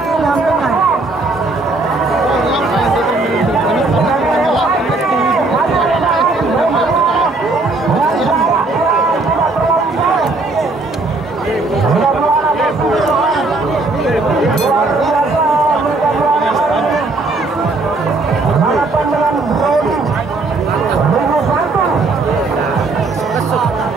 还有两分